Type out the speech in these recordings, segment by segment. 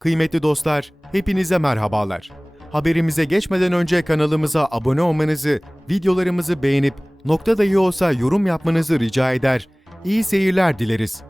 Kıymetli dostlar, hepinize merhabalar. Haberimize geçmeden önce kanalımıza abone olmanızı, videolarımızı beğenip nokta dahi olsa yorum yapmanızı rica eder. İyi seyirler dileriz.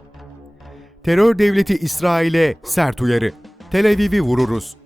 Terör devleti İsrail'e sert uyarı. Tel Aviv'i vururuz.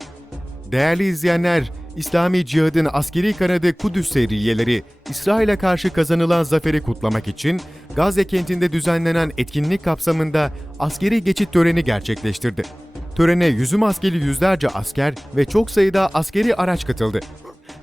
Değerli izleyenler, İslami Cihad'ın askeri kanadı Kudüs seriyeleri, İsrail'e karşı kazanılan zaferi kutlamak için Gazze kentinde düzenlenen etkinlik kapsamında askeri geçit töreni gerçekleştirdi. Törene yüzü maskeli yüzlerce asker ve çok sayıda askeri araç katıldı.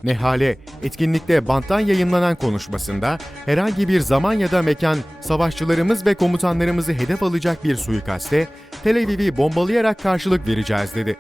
Nehale, etkinlikte banttan yayınlanan konuşmasında herhangi bir zaman ya da mekan savaşçılarımız ve komutanlarımızı hedef alacak bir suikaste Tel Aviv'i bombalayarak karşılık vereceğiz dedi.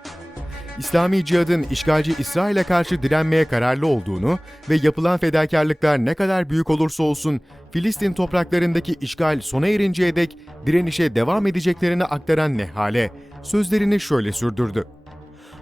İslami Cihad'ın işgalci İsrail'e karşı direnmeye kararlı olduğunu ve yapılan fedakarlıklar ne kadar büyük olursa olsun Filistin topraklarındaki işgal sona erinceye dek direnişe devam edeceklerini aktaran Nehale, sözlerini şöyle sürdürdü.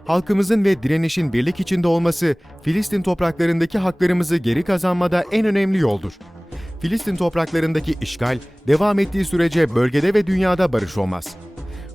Halkımızın ve direnişin birlik içinde olması Filistin topraklarındaki haklarımızı geri kazanmada en önemli yoldur. Filistin topraklarındaki işgal devam ettiği sürece bölgede ve dünyada barış olmaz.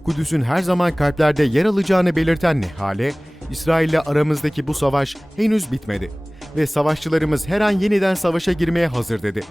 Kudüs'ün her zaman kalplerde yer alacağını belirten Nehale, İsrail'le aramızdaki bu savaş henüz bitmedi ve savaşçılarımız her an yeniden savaşa girmeye hazır dedi.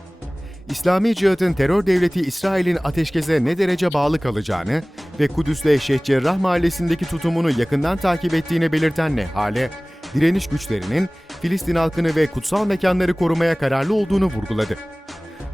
İslami Cihat'ın terör devleti İsrail'in ateşkese ne derece bağlı kalacağını ve Kudüs'le Şeyh Cerrah mahallesindeki tutumunu yakından takip ettiğini belirten Nehale, direniş güçlerinin Filistin halkını ve kutsal mekanları korumaya kararlı olduğunu vurguladı.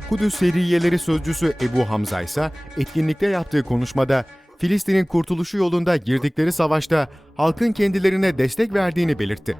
Kudüs Seriyeleri Sözcüsü Ebu Hamza ise etkinlikte yaptığı konuşmada Filistin'in kurtuluşu yolunda girdikleri savaşta halkın kendilerine destek verdiğini belirtti.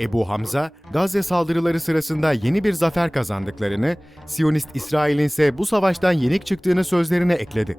Ebu Hamza, Gazze saldırıları sırasında yeni bir zafer kazandıklarını, Siyonist İsrail'in ise bu savaştan yenik çıktığını sözlerine ekledi.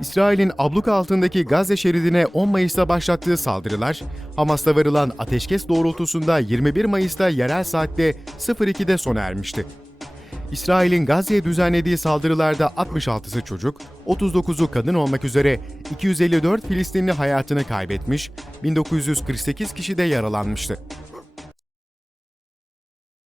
İsrail'in abluka altındaki Gazze şeridine 10 Mayıs'ta başlattığı saldırılar, Hamas'ta varılan ateşkes doğrultusunda 21 Mayıs'ta yerel saatte 02'de sona ermişti. İsrail'in Gazze'ye düzenlediği saldırılarda 66'sı çocuk, 39'u kadın olmak üzere 254 Filistinli hayatını kaybetmiş, 1948 kişi de yaralanmıştı.